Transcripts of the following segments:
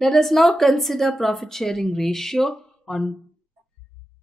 Let us now consider profit sharing ratio on,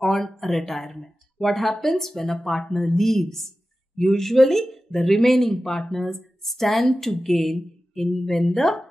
on retirement. What happens when a partner leaves? Usually the remaining partners stand to gain in when the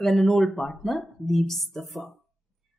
when an old partner leaves the firm.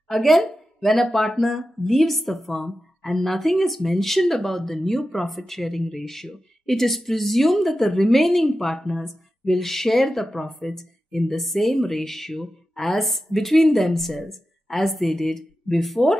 Again, when a partner leaves the firm and nothing is mentioned about the new profit sharing ratio, it is presumed that the remaining partners will share the profits in the same ratio as between themselves as they did before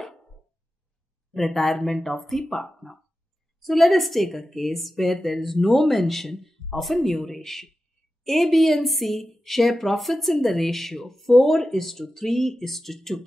retirement of the partner. So let us take a case where there is no mention of a new ratio. A, B and C share profits in the ratio 4 is to 3 is to 2.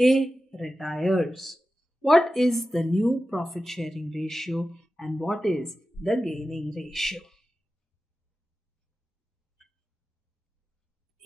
A retires. What is the new profit sharing ratio and what is the gaining ratio?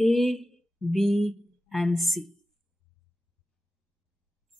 A, B and C.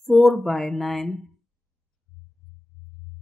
4 by 9,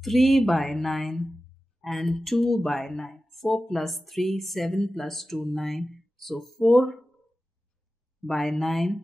3 by 9 and 2 by 9. 4 plus 3, 7 plus 2, 9. So 4 by 9,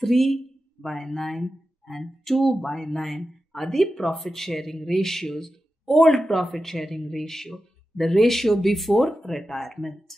3 by 9 and 2 by 9 are the profit sharing ratios, old profit sharing ratio, the ratio before retirement.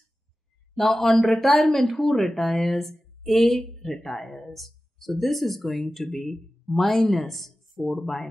Now on retirement, who retires? A retires. So this is going to be minus 4 by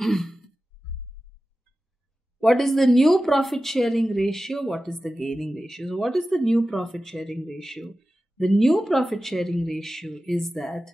9. what is the new profit sharing ratio? What is the gaining ratio? So what is the new profit sharing ratio? The new profit sharing ratio is that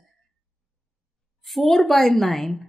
4 by 9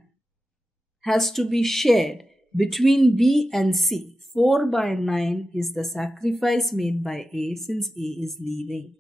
has to be shared between B and C. 4 by 9 is the sacrifice made by A since A is leaving.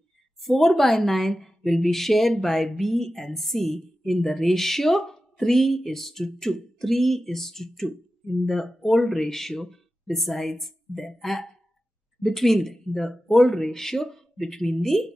4 by 9 will be shared by B and C in the ratio 3 is to 2. 3 is to 2 in the old ratio besides the Uh, between them, the old ratio between the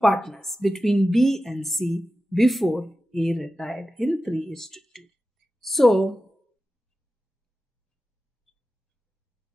partners, between B and C before A retired in 3 is to 2. So,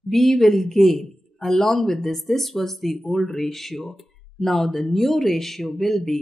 B will gain along with this. This was the old ratio. Now the new ratio will be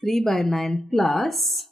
3 by 9 plus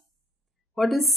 what is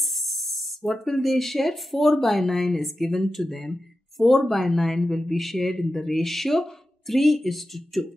what will they share? 4 by 9 is given to them. 4 by 9 will be shared in the ratio 3 is to 2.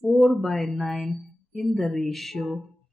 4 by 9 in the ratio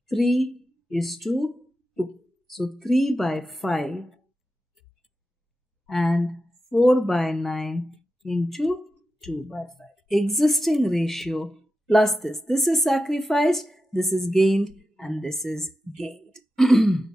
3 is to 2. So 3 by 5 and 4 by 9 into 2 by 5. Existing ratio plus this. This is sacrificed, this is gained and this is gained.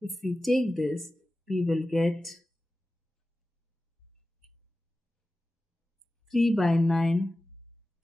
if we take this, we will get 3 by 9.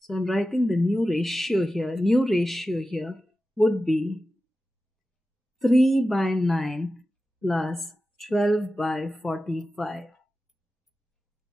So I'm writing the new ratio here. New ratio here would be 3 by 9 plus 12 by 45.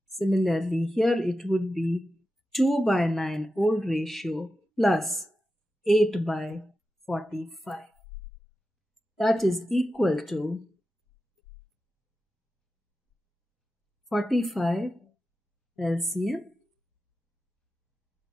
Similarly, here it would be 2 by 9 old ratio plus 8 by 45. That is equal to 45 LCM.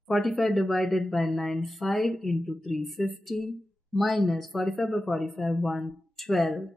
45 divided by 9, 5 into 3, minus 45 by 45, 1, 12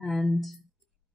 and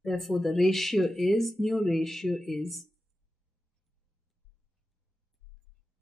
therefore the ratio is, new ratio is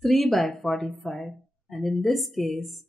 3 by 45 and in this case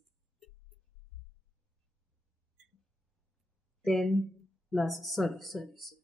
10 plus sorry sorry sorry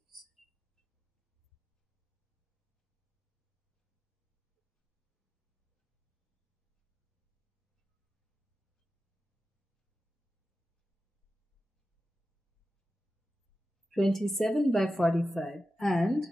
27 by 45 and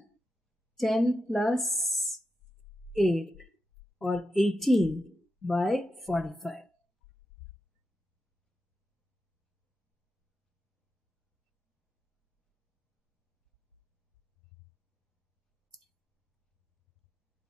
10 plus 8 or 18 by 45.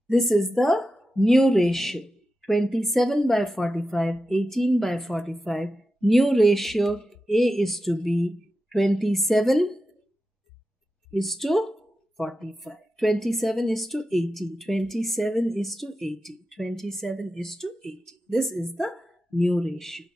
This is the new ratio 27 by 45, 18 by 45. New ratio A is to be 27 is to 45. 27 is to 18. 27 is to 18. 27 is to 18. This is the new ratio.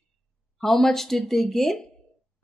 How much did they gain?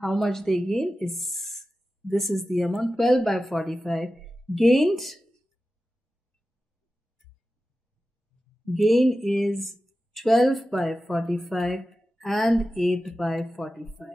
How much they gain is this is the amount 12 by 45 gained gain is 12 by 45 and 8 by 45.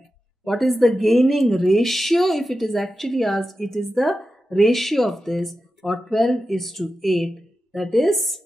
What is the gaining ratio? If it is actually asked, it is the ratio of this or 12 is to 8. That is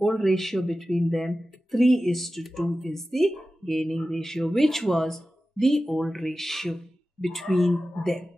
old ratio between them. 3 is to 2 is the gaining ratio which was the old ratio between them.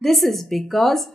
This is because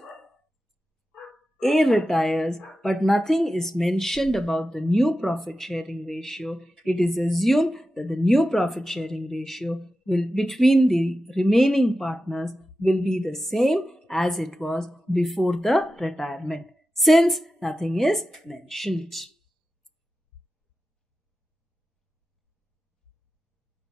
A retires but nothing is mentioned about the new profit sharing ratio. It is assumed that the new profit sharing ratio will between the remaining partners will be the same as it was before the retirement since nothing is mentioned.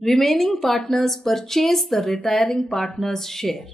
Remaining partners purchase the retiring partner's share.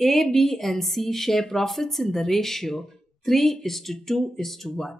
A, B and C share profits in the ratio 3 is to 2 is to 1.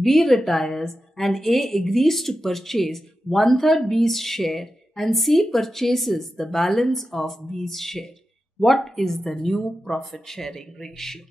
B retires and A agrees to purchase one third B's share and C purchases the balance of B's share. What is the new profit sharing ratio?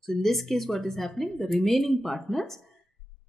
So in this case what is happening? The remaining partners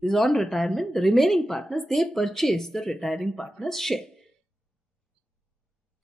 is on retirement. The remaining partners they purchase the retiring partner's share.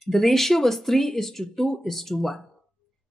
The ratio was 3 is to 2 is to 1.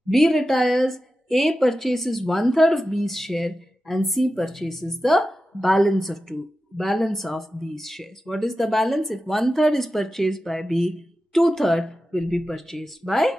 B retires, A purchases one third of B's share and C purchases the balance of two balance of B's shares. What is the balance? If one third is purchased by B, two third will be purchased by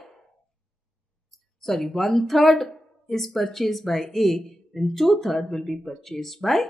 sorry, one third is purchased by A, then two third will be purchased by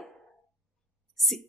C.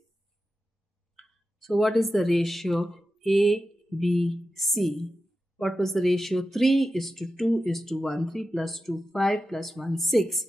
So what is the ratio A, B, C? What was the ratio? 3 is to 2 is to 1. 3 plus 2, 5 plus 1, 6.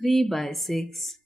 3 by 6,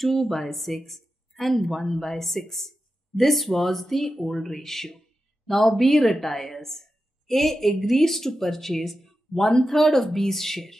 2 by 6 and 1 by 6. This was the old ratio. Now B retires. A agrees to purchase one third of B's share.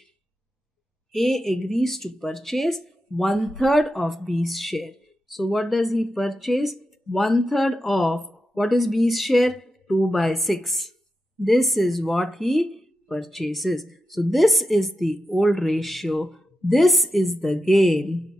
A agrees to purchase one third of B's share. So what does he purchase? One third of what is B's share? 2 by 6. This is what he purchases. So this is the old ratio. This is the gain.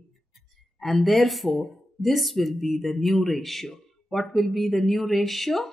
And therefore, this will be the new ratio. What will be the new ratio?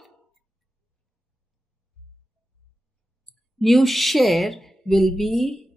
New share will be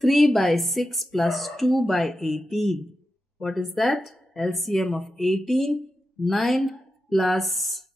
3 by 6 plus 2 by 18. What is that? LCM of 18, 9 plus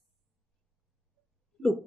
2.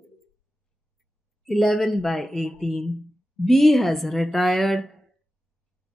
11 by 18. B has retired,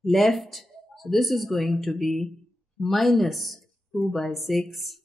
left. So this is going to be minus 2 by 6.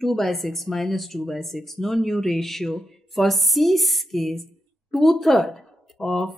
2 by 6 minus 2 by 6. No new ratio. For C's case, 2 third of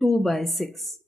2 by 6.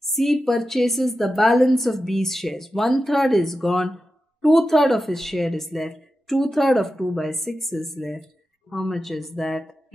C purchases the balance of B's shares. One third is gone. Two third of his share is left. Two third of 2 by 6 is left. How much is that?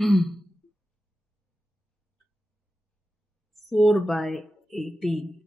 4 by 18.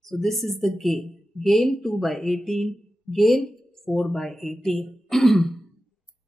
So this is the gain. Gain 2 by 18. Gain 4 by 18.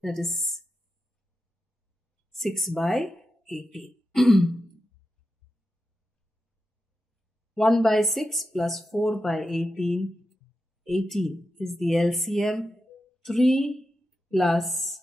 that is 6 by 18. 1 by 6 plus 4 by 18. 18 is the LCM 3 plus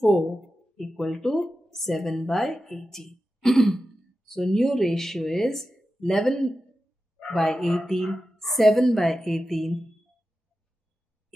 4 equal to 7 by 18. so new ratio is 11 by 18, 7 by 18.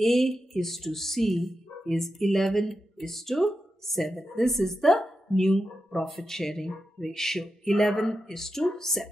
A is to C is 11 is to 7. This is the new profit sharing ratio. 11 is to 7.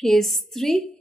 Case 3.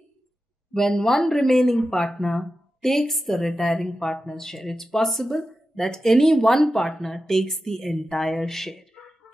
When one remaining partner takes the retiring partner's share, it's possible that any one partner takes the entire share.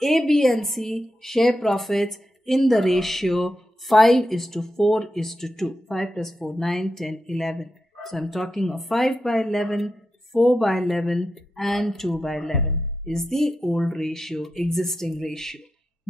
A, B and C share profits in the ratio 5 is to 4 is to 2. 5 plus 4, 9, 10, 11. So I'm talking of 5 by 11, 4 by 11 and 2 by 11 is the old ratio, existing ratio.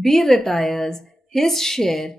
B retires, his share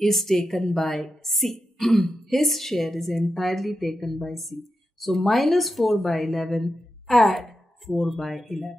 is taken by C. His share is entirely taken by C. So minus 4 by 11 add 4 by 11.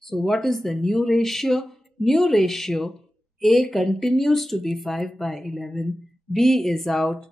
So what is the new ratio? New ratio A continues to be 5 by 11. B is out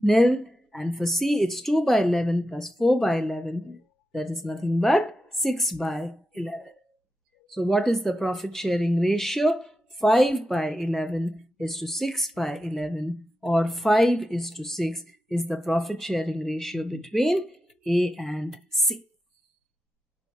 nil and for C it's 2 by 11 plus 4 by 11 that is nothing but 6 by 11. So what is the profit sharing ratio? 5 by 11 is to 6 by 11 or 5 is to 6 is the profit sharing ratio between A and C.